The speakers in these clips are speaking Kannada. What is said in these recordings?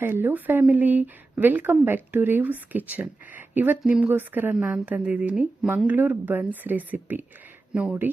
Hello family welcome back to Rev's kitchen ಇವತ್ತು ನಿಮಗೋಸ್ಕರ ನಾನು ತಂದಿದ್ದೀನಿ ಮಂಗಳೂರು ಬನ್ಸ್ ರೆಸಿಪಿ. ನೋಡಿ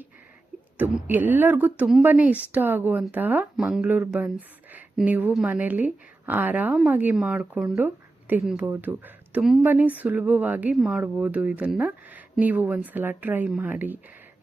ತುಂ ಎಲ್ಲರಿಗೂ ತುಂಬಾ ಇಷ್ಟ ಆಗುವಂತಹ ಮಂಗಳೂರು ಬನ್ಸ್. ನೀವು ಮನೇಲಿ ಆರಾಮಾಗಿ ಮಾಡಿಕೊಂಡು ತಿನ್ಬೋದು. ತುಂಬಾ ಸುಲಭವಾಗಿ ಮಾಡ್ಬೋದು ಇದನ್ನು. ನೀವು ಒಂದ್ಸಲ ಟ್ರೈ ಮಾಡಿ.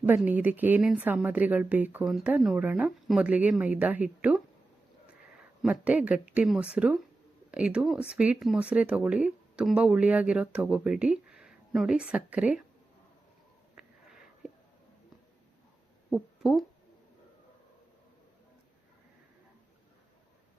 ಬನ್ನಿ, ಇದಕ್ಕೆ ಏನೇನು ಸಾಮಗ್ರಿಗಳು ಬೇಕು ಅಂತ ನೋಡೋಣ. ಮೊದಲಿಗೆ ಮೈದಾ ಹಿಟ್ಟು, ಮತ್ತು ಗಟ್ಟಿ ಮೊಸರು ಇದು ಸ್ವೀಟ್ ಮೊಸರೆ ತಗೊಳ್ಳಿ. ತುಂಬ ಹುಳಿಯಾಗಿರೋದು ತಗೋಬೇಡಿ. ನೋಡಿ, ಸಕ್ಕರೆ, ಉಪ್ಪು,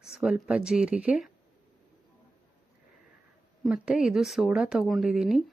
ಸ್ವಲ್ಪ ಜೀರಿಗೆ, ಮತ್ತು ಇದು ಸೋಡಾ ತಗೊಂಡಿದ್ದೀನಿ.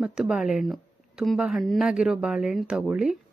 ಮತ್ತು ಬಾಳೆಹಣ್ಣು. ತುಂಬ ಹಣ್ಣಾಗಿರೋ ಬಾಳೆಹಣ್ಣು ತಗೊಳ್ಳಿ.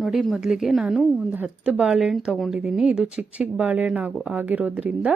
ನೋಡಿ, ಮೊದಲಿಗೆ ನಾನು ಒಂದು ಹತ್ತು ಬಾಳೆಹಣ್ಣು ತೊಗೊಂಡಿದ್ದೀನಿ. ಇದು ಚಿಕ್ಕ ಚಿಕ್ಕ ಬಾಳೆಹಣ್ಣು ಆಗು, ಆಗಿರೋದ್ರಿಂದ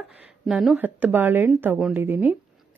ನಾನು ಹತ್ತು ಬಾಳೆಹಣ್ಣು ತೊಗೊಂಡಿದ್ದೀನಿ.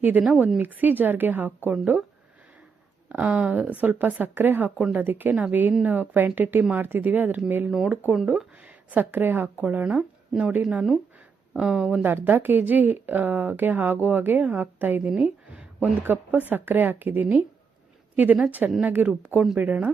ಇದನ್ನು ಒಂದು ಮಿಕ್ಸಿ ಜಾರ್ಗೆ ಹಾಕ್ಕೊಂಡು ಸ್ವಲ್ಪ ಸಕ್ಕರೆ ಹಾಕ್ಕೊಂಡು ಅದಕ್ಕೆ ನಾವೇನು ಕ್ವಾಂಟಿಟಿ ಮಾಡ್ತಿದ್ದೀವಿ ಅದ್ರ ಮೇಲೆ ನೋಡಿಕೊಂಡು ಸಕ್ಕರೆ ಹಾಕ್ಕೊಳ್ಳೋಣ. ನೋಡಿ, ನಾನು ಒಂದು ಅರ್ಧ ಕೆ ಜಿಗೆ ಆಗೋ ಹಾಗೆ ಹಾಕ್ತಾಯಿದ್ದೀನಿ ಒಂದು ಕಪ್ ಸಕ್ಕರೆ ಹಾಕಿದ್ದೀನಿ. ಇದನ್ನು ಚೆನ್ನಾಗಿ ರುಬ್ಕೊಂಡು ಬಿಡೋಣ.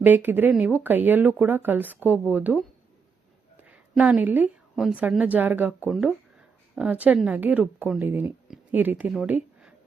ಬೇಕಿದ್ರೆ ನೀವು ಕೈಯಲ್ಲೂ ಕೂಡ ಕಲಿಸ್ಕೋಬೋದು. ನಾನಿಲ್ಲಿ ಒಂದು ಸಣ್ಣ ಜಾರ್ಗೆ ಹಾಕ್ಕೊಂಡು ಚೆನ್ನಾಗಿ ರುಬ್ಕೊಂಡಿದ್ದೀನಿ ಈ ರೀತಿ ನೋಡಿ,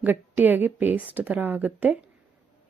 ಗಟ್ಟಿಯಾಗಿ ಪೇಸ್ಟ್ ಥರ ಆಗುತ್ತೆ.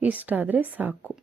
ಇಷ್ಟಾದರೆ ಸಾಕು.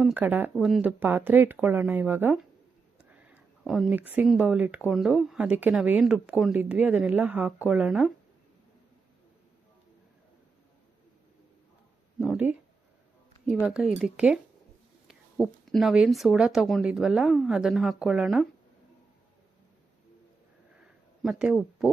ಒಂದು ಕಡ, ಒಂದು ಪಾತ್ರೆ ಇಟ್ಕೊಳ್ಳೋಣ ಇವಾಗ. ಒಂದು ಮಿಕ್ಸಿಂಗ್ ಬೌಲ್ ಇಟ್ಕೊಂಡು, ಅದಕ್ಕೆ ನಾವೇನು ರುಬ್ಕೊಂಡಿದ್ವಿ ಅದನ್ನೆಲ್ಲ ಹಾಕ್ಕೊಳ್ಳೋಣ. ನೋಡಿ. ಇವಾಗ ಇದಕ್ಕೆ ಉಪ್, ನಾವೇನು ಸೋಡಾ ತೊಗೊಂಡಿದ್ವಲ್ಲ, ಅದನ್ನು ಹಾಕ್ಕೊಳ್ಳೋಣ ಮತ್ತು ಉಪ್ಪು.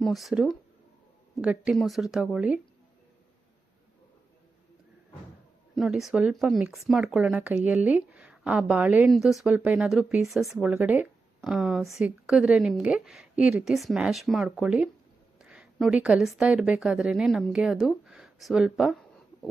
ಮೊಸರು. ಗಟ್ಟಿ ಮೊಸರು ತಗೊಳ್ಳಿ. ನೋಡಿ, ಸ್ವಲ್ಪ ಮಿಕ್ಸ್ ಮಾಡ್ಕೊಳ್ಳೋಣ ಕೈಯಲ್ಲಿ. ಆ ಬಾಳೆಹಣ್ಣು ಸ್ವಲ್ಪ ಏನಾದರೂ ಪೀಸಸ್ ಒಳಗಡೆ ಸಿಕ್ಕಿದ್ರೆ ನಿಮಗೆ ಈ ರೀತಿ ಸ್ಮ್ಯಾಶ್ ಮಾಡ್ಕೊಳ್ಳಿ. ನೋಡಿ, ಕಲಿಸ್ತಾ ಇರಬೇಕಾದ್ರೇ ನಮಗೆ ಅದು ಸ್ವಲ್ಪ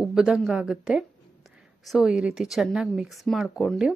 ಉಬ್ಬ್ದಂಗೆ ಆಗುತ್ತೆ. ಸೊ ಈ ರೀತಿ ಚೆನ್ನಾಗಿ ಮಿಕ್ಸ್ ಮಾಡಿಕೊಂಡು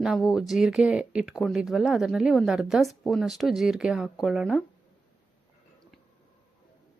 ನಾವು ಜೀರಿಗೆ ಇಟ್ಕೊಂಡಿದ್ವಲ್ಲ, ಅದರಲ್ಲಿ ಒಂದು ಅರ್ಧ ಸ್ಪೂನಷ್ಟು ಜೀರಿಗೆ ಹಾಕ್ಕೊಳ್ಳೋಣ.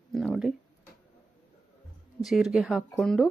ನೋಡಿ, ಜೀರಿಗೆ ಹಾಕ್ಕೊಂಡು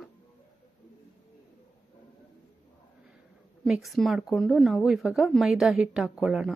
ಮಿಕ್ಸ್ ಮಾಡಿಕೊಂಡು ನಾವು ಇವಾಗ ಮೈದಾ ಹಿಟ್ಟು ಹಾಕ್ಕೊಳ್ಳೋಣ.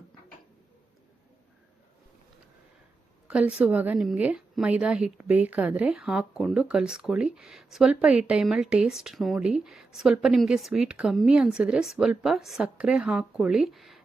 ಕಲಿಸುವಾಗ ನಿಮಗೆ ಮೈದಾ ಹಿಟ್ಟು ಬೇಕಾದರೆ ಹಾಕ್ಕೊಂಡು ಕಲಿಸ್ಕೊಳ್ಳಿ. ಸ್ವಲ್ಪ ಈ ಟೈಮಲ್ಲಿ ಟೇಸ್ಟ್ ನೋಡಿ, ಸ್ವಲ್ಪ ನಿಮಗೆ ಸ್ವೀಟ್ ಕಮ್ಮಿ ಅನಿಸಿದ್ರೆ ಸ್ವಲ್ಪ ಸಕ್ಕರೆ ಹಾಕ್ಕೊಳ್ಳಿ.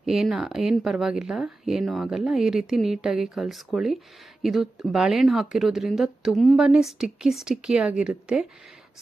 ಏನು ಏನು ಪರವಾಗಿಲ್ಲ, ಏನೂ ಆಗಲ್ಲ. ಈ ರೀತಿ ನೀಟಾಗಿ ಕಲಿಸ್ಕೊಳ್ಳಿ. ಇದು ಬಾಳೆಹಣ್ಣು ಹಾಕಿರೋದ್ರಿಂದ ತುಂಬಾ ಸ್ಟಿಕ್ಕಿ ಸ್ಟಿಕ್ಕಿ ಆಗಿರುತ್ತೆ.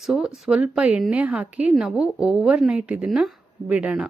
ಸೊ, ಸ್ವಲ್ಪ ಎಣ್ಣೆ ಹಾಕಿ ನಾವು ಓವರ್ ನೈಟ್ ಇದನ್ನು ಬಿಡೋಣ.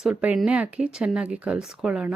ಸ್ವಲ್ಪ ಎಣ್ಣೆ ಹಾಕಿ ಚೆನ್ನಾಗಿ ಕಲಿಸ್ಕೊಳ್ಳೋಣ.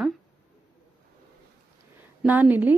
ನಾನಿಲ್ಲಿ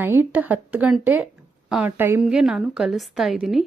ನೈಟ್ ಹತ್ತು ಗಂಟೆ ಟೈಮ್ಗೆ ನಾನು ಕಲಿಸ್ತಾ ಇದ್ದೀನಿ.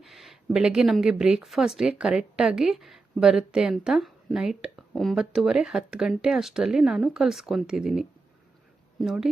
ಬೆಳಗ್ಗೆ ನಮಗೆ ಬ್ರೇಕ್ಫಾಸ್ಟ್ಗೆ ಕರೆಕ್ಟಾಗಿ ಬರುತ್ತೆ ಅಂತ ನೈಟ್ ಒಂಬತ್ತುವರೆ ಹತ್ತು ಗಂಟೆ ಅಷ್ಟರಲ್ಲಿ ನಾನು ಕಲಿಸ್ಕೊತಿದ್ದೀನಿ. ನೋಡಿ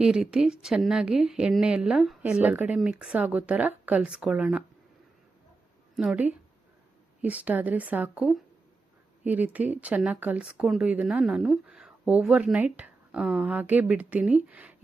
ಈ ರೀತಿ ಚೆನ್ನಾಗಿ ಎಣ್ಣೆ ಎಲ್ಲ ಎಲ್ಲ ಕಡೆ ಮಿಕ್ಸ್ ಆಗೋ ಥರ ಕಲಿಸ್ಕೊಳ್ಳೋಣ. ನೋಡಿ ಇಷ್ಟಾದರೆ ಸಾಕು. ಈ ರೀತಿ ಚೆನ್ನಾಗಿ ಕಲಿಸ್ಕೊಂಡು ಇದನ್ನು ನಾನು ಓವರ್ ನೈಟ್ ಹಾಗೆ ಬಿಡ್ತೀನಿ.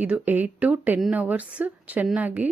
ಇದು ಏಯ್ಟ್ ಟು ಟೆನ್ ಅವರ್ಸ್ ಚೆನ್ನಾಗಿ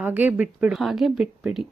ಹಾಗೆ ಬಿಟ್ಬಿಡು. ಹಾಗೆ ಬಿಟ್ಬಿಡಿ.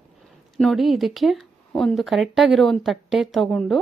ನೋಡಿ, ಇದಕ್ಕೆ ಒಂದು ಕರೆಕ್ಟಾಗಿರೋ ಒಂದು ತಟ್ಟೆ ತಗೊಂಡು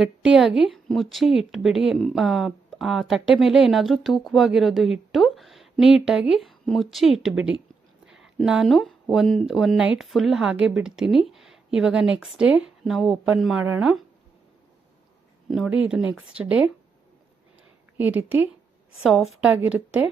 ಗಟ್ಟಿಯಾಗಿ ಮುಚ್ಚಿ ಇಟ್ಬಿಡಿ. ಆ ತಟ್ಟೆ ಮೇಲೆ ಏನಾದರೂ ತೂಕವಾಗಿರೋದು ಇಟ್ಟು ನೀಟಾಗಿ ಮುಚ್ಚಿ ಇಟ್ಬಿಡಿ. ನಾನು ಒಂದು ಒಂದು ನೈಟ್ ಫುಲ್ ಹಾಗೆ ಬಿಡ್ತೀನಿ. ಇವಾಗ ನೆಕ್ಸ್ಟ್ ಡೇ ನಾವು ಓಪನ್ ಮಾಡೋಣ. ನೋಡಿ, ಇದು ನೆಕ್ಸ್ಟ್ ಡೇ ಈ ರೀತಿ ಸಾಫ್ಟಾಗಿರುತ್ತೆ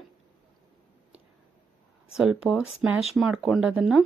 ಸ್ವಲ್ಪ ಸ್ಮ್ಯಾಶ್ ಮಾಡ್ಕೊಂಡು ಅದನ್ನು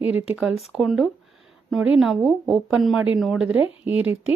ಈ ರೀತಿ ಕಲಿಸ್ಕೊಂಡು, ನೋಡಿ, ನಾವು ಓಪನ್ ಮಾಡಿ ನೋಡಿದ್ರೆ ಈ ರೀತಿ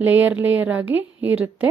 ಲೇಯರ್ ಲೇಯರ್ ಆಗಿ ಇರುತ್ತೆ.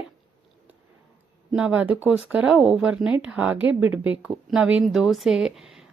ನಾವು ಅದಕ್ಕೋಸ್ಕರ ಓವರ್ ನೈಟ್ ಹಾಗೆ ಬಿಡಬೇಕು. ನಾವೇನು ದೋಸೆ,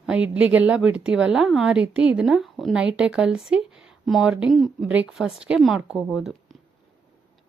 ಇಡ್ಲಿಗೆಲ್ಲ ಬಿಡ್ತೀವಲ್ಲ, ಆ ರೀತಿ ಇದನ್ನು ನೈಟೇ ಕಲಸಿ ಮಾರ್ನಿಂಗ್ ಬ್ರೇಕ್ಫಾಸ್ಟ್ಗೆ ಮಾಡ್ಕೋಬೋದು.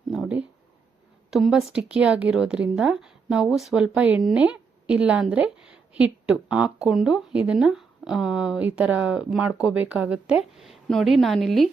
ನೋಡಿ, ತುಂಬ ಸ್ಟಿಕ್ಕಿ ಆಗಿರೋದ್ರಿಂದ ನಾವು ಸ್ವಲ್ಪ ಎಣ್ಣೆ ಇಲ್ಲಾಂದರೆ ಹಿಟ್ಟು ಹಾಕ್ಕೊಂಡು ಇದನ್ನು ಈ ಥರ ಮಾಡ್ಕೋಬೇಕಾಗುತ್ತೆ. ನೋಡಿ, ನಾನಿಲ್ಲಿ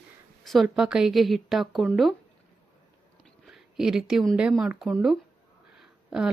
ಸ್ವಲ್ಪ ಕೈಗೆ ಹಿಟ್ಟು ಹಾಕ್ಕೊಂಡು ಈ ರೀತಿ ಉಂಡೆ ಮಾಡಿಕೊಂಡು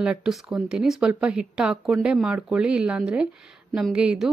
ಲಟ್ಟಿಸ್ಕೊತೀನಿ. ಸ್ವಲ್ಪ ಹಿಟ್ಟು ಹಾಕ್ಕೊಂಡೇ ಮಾಡ್ಕೊಳ್ಳಿ. ಇಲ್ಲಾಂದರೆ ನಮಗೆ ಇದು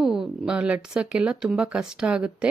ಲಟ್ಸೋಕ್ಕೆಲ್ಲ ತುಂಬ ಕಷ್ಟ ಆಗುತ್ತೆ.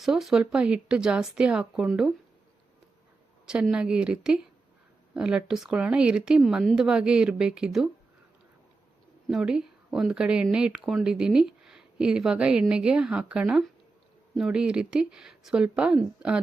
ಸೊ ಸ್ವಲ್ಪ ಹಿಟ್ಟು ಜಾಸ್ತಿ ಹಾಕ್ಕೊಂಡು ಚೆನ್ನಾಗಿ ಈ ರೀತಿ ಲಟ್ಟಿಸ್ಕೊಳ್ಳೋಣ. ಈ ರೀತಿ ಮಂದವಾಗೇ ಇರಬೇಕಿದು. ನೋಡಿ, ಒಂದು ಕಡೆ ಎಣ್ಣೆ ಇಟ್ಕೊಂಡಿದ್ದೀನಿ. ಇವಾಗ ಎಣ್ಣೆಗೆ ಹಾಕೋಣ. ನೋಡಿ, ಈ ರೀತಿ ಸ್ವಲ್ಪ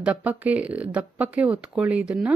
ದಪ್ಪಕ್ಕೆ ದಪ್ಪಕ್ಕೆ ಒತ್ಕೊಳ್ಳಿ ಇದನ್ನು.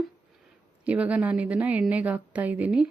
ಇವಾಗ ನಾನು ಇದನ್ನು ಎಣ್ಣೆಗೆ ಹಾಕ್ತಾ ಇದ್ದೀನಿ.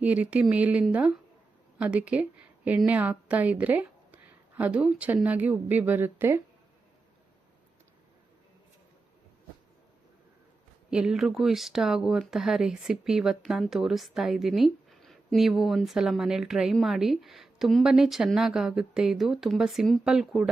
ಈ ರೀತಿ ಮೇಲಿಂದ ಅದಕ್ಕೆ ಎಣ್ಣೆ ಹಾಕ್ತಾ ಇದ್ದರೆ ಅದು ಚೆನ್ನಾಗಿ ಉಬ್ಬಿ ಬರುತ್ತೆ. ಎಲ್ರಿಗೂ ಇಷ್ಟ ಆಗುವಂತಹ ರೆಸಿಪಿ ಇವತ್ತು ನಾನು ತೋರಿಸ್ತಾ ಇದ್ದೀನಿ. ನೀವು ಒಂದು ಸಲ ಮನೇಲಿ ಟ್ರೈ ಮಾಡಿ. ತುಂಬಾ ಚೆನ್ನಾಗಾಗುತ್ತೆ ಇದು. ತುಂಬ ಸಿಂಪಲ್ ಕೂಡ.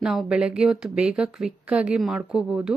ನಾವು ಬೆಳಗ್ಗೆ ಹೊತ್ತು ಬೇಗ ಕ್ವಿಕ್ಕಾಗಿ ಮಾಡ್ಕೋಬೋದು.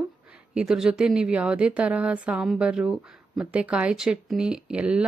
ಇದ್ರ ಜೊತೆ ನೀವು ಯಾವುದೇ ತರಹ ಸಾಂಬಾರು ಮತ್ತು ಕಾಯಿ ಚಟ್ನಿ ಎಲ್ಲ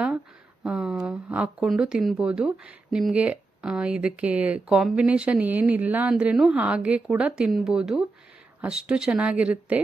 ಹಾಕ್ಕೊಂಡು ತಿನ್ಬೋದು. ನಿಮಗೆ ಇದಕ್ಕೆ ಕಾಂಬಿನೇಷನ್ ಏನಿಲ್ಲ ಅಂದ್ರೂ ಹಾಗೆ ಕೂಡ ತಿನ್ಬೋದು. ಅಷ್ಟು ಚೆನ್ನಾಗಿರುತ್ತೆ.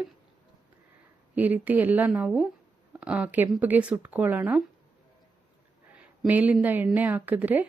ಈ ರೀತಿ ಎಲ್ಲ ನಾವು ಕೆಂಪಿಗೆ ಸುಟ್ಕೊಳ್ಳೋಣ. ಮೇಲಿಂದ ಎಣ್ಣೆ ಹಾಕಿದ್ರೆ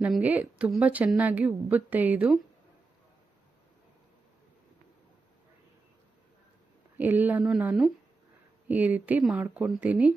ನಮಗೆ ತುಂಬ ಚೆನ್ನಾಗಿ ಉಬ್ಬುತ್ತೆ ಇದು. ಎಲ್ಲನೂ ನಾನು ಈ ರೀತಿ ಮಾಡ್ಕೊತೀನಿ.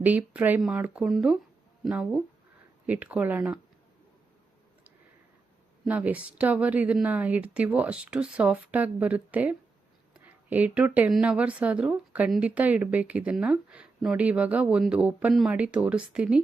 ಡೀಪ್ ಫ್ರೈ ಮಾಡಿಕೊಂಡು ನಾವು ಇಟ್ಕೊಳ್ಳೋಣ. ನಾವು ಎಷ್ಟು ಅವರ್ ಇದನ್ನು ಇಡ್ತೀವೋ ಅಷ್ಟು ಸಾಫ್ಟಾಗಿ ಬರುತ್ತೆ. ಏಯ್ಟ್ ಟು ಟೆನ್ ಅವರ್ಸ್ ಆದರೂ ಖಂಡಿತ ಇಡಬೇಕು ಇದನ್ನು. ನೋಡಿ, ಇವಾಗ ಒಂದು ಓಪನ್ ಮಾಡಿ ತೋರಿಸ್ತೀನಿ.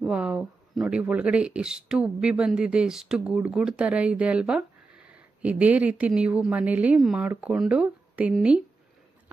ವಾವ್. ನೋಡಿ, ಒಳಗಡೆ ಎಷ್ಟು ಉಬ್ಬಿ ಬಂದಿದೆ, ಎಷ್ಟು ಗೂಡ್ ಗೂಡ್ ಥರ ಇದೆ ಅಲ್ವಾ? ಇದೇ ರೀತಿ ನೀವು ಮನೇಲಿ ಮಾಡಿಕೊಂಡು ತಿನ್ನಿ.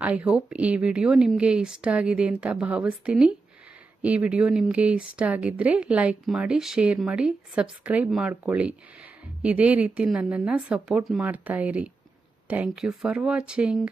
ಐ ಹೋಪ್ ಈ ವಿಡಿಯೋ ನಿಮಗೆ ಇಷ್ಟ ಆಗಿದೆ ಅಂತ ಭಾವಿಸ್ತೀನಿ. ಈ ವಿಡಿಯೋ ನಿಮಗೆ ಇಷ್ಟ ಆಗಿದ್ದರೆ ಲೈಕ್ ಮಾಡಿ, ಶೇರ್ ಮಾಡಿ, ಸಬ್ಸ್ಕ್ರೈಬ್ ಮಾಡ್ಕೊಳ್ಳಿ. ಇದೇ ರೀತಿ ನನ್ನನ್ನು ಸಪೋರ್ಟ್ ಮಾಡ್ತಾಯಿರಿ ಥ್ಯಾಂಕ್ ಯು ಫಾರ್ ವಾಚಿಂಗ್